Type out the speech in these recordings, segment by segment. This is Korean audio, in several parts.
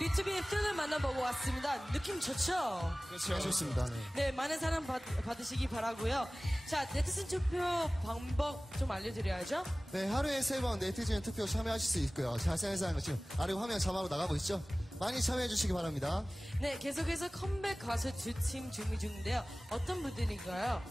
B2B의 팬을 만나보고 왔습니다. 느낌 좋죠? 그렇죠. 네, 좋습니다. 네. 네, 많은 사랑 받, 받으시기 바라고요. 자, 네티즌 투표 방법 좀 알려드려야죠. 네, 하루에 세 번 네티즌 투표 참여하실 수 있고요. 자세한 사항은 지금 아래 화면 자막으로 나가고 있죠? 많이 참여해 주시기 바랍니다. 네, 계속해서 컴백 가수 두 팀 준비 중인데요. 어떤 분들인가요?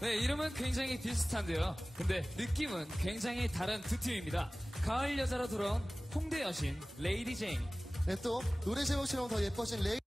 네, 이름은 굉장히 비슷한데요. 근데 느낌은 굉장히 다른 두 팀입니다. 가을 여자로 돌아온 홍대 여신 레이디 제인. 네, 또 노래 제목처럼 더 예뻐진 레이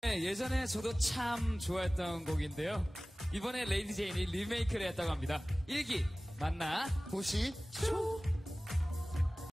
네, 예전에 저도 참 좋아했던 곡인데요. 이번에 레이디 제인이 리메이크를 했다고 합니다. 일기 만나 보시 초